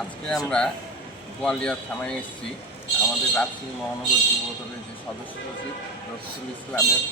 আজকে আমরা গোয়ালিয়া থানায় এসেছি। আমাদের রাজশাহী মহানগর যুবদলের যে সদস্য সচিব রফিকুল ইসলামের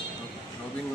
রবিন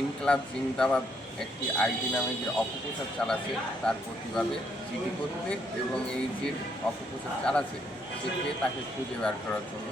ইনকলাব জিন্দাবাদ একটি আইডি নামে যে অপপ্রচার চালাচ্ছে তার প্রতিবাদে জিডি করতে এবং এই যে অপপ্রচার চালাচ্ছে সেকে তাকে খুঁজে বের করার জন্য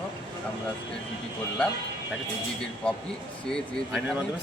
আমরা আজকে জিডি করলাম। তাকে জিডির কপি সে যে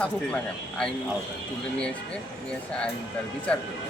থাকুক না কেন আইন তুলে নিয়ে এসে নিয়ে এসে আইন তার বিচার করবে।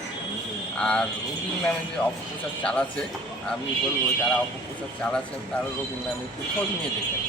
আর রবিন নামে যে অপপ্রচার চালাচ্ছে আমি বলব যারা অপপ্রচার চালাচ্ছেন তারা রবিন নামে একটু খোঁজ নিয়ে দেখেন।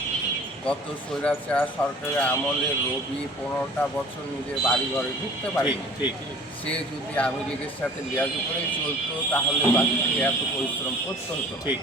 গত স্বৈরাচার সরকারের আমলে রবি পনেরোটা বছর নিজের বাড়ি ঘরে ঢুকতে পারেনি। ঠিক। সে যদি আওয়ামী লীগের সাথে লিয়াজু করেই চলতো তাহলে বাকিকে এত পরিশ্রম করতে হতো ঠিক।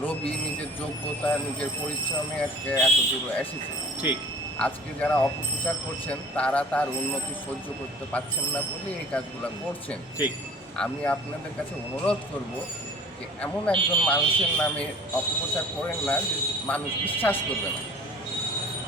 রবি নিজের যোগ্যতা নিজের পরিশ্রমে আজকে এত দূর এসেছে। ঠিক। আজকে যারা অপপ্রচার করছেন তারা তার উন্নতি সহ্য করতে পারছেন না বলে এই কাজগুলো করছেন। ঠিক। আমি আপনাদের কাছে অনুরোধ করব যে এমন একজন মানুষের নামে অপপ্রচার করেন না যে মানুষ বিশ্বাস করবে না।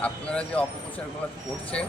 আপনারা যে অপপ্রচারগুলো করছেন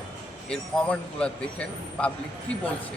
এর কমেন্টগুলো দেখেন পাবলিক কি বলছে?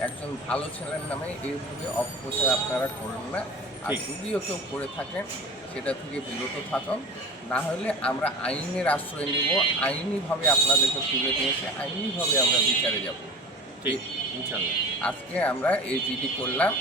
একজন ভালো ছেলের নামে এইভাবে অপপ্রচার আপনারা করেন না। আর। যদিও কেউ করে থাকেন সেটা থেকে বিরত থাকুন। না হলে আমরা আইনের আশ্রয় নিব আইনিভাবে আপনাদেরকে তুলে এসে আইনিভাবে আমরা বিচারে যাব। ঠিক ইনশাল্লাহ আজকে আমরা এই জিডি করলাম।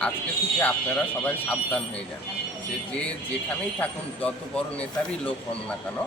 আজকে থেকে আপনারা সবাই সাবধান হয়ে যান। যে যে যেখানেই থাকুন যত বড় নেতারই লোক হন না কেন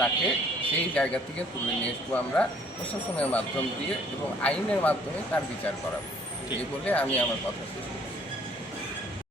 তাকে সেই জায়গা থেকে তুলে নিয়ে আসব আমরা প্রশাসনের মাধ্যম দিয়ে এবং আইনের মাধ্যমে তার বিচার করাবো। এই বলে আমি আমার কথা শেষ করছি।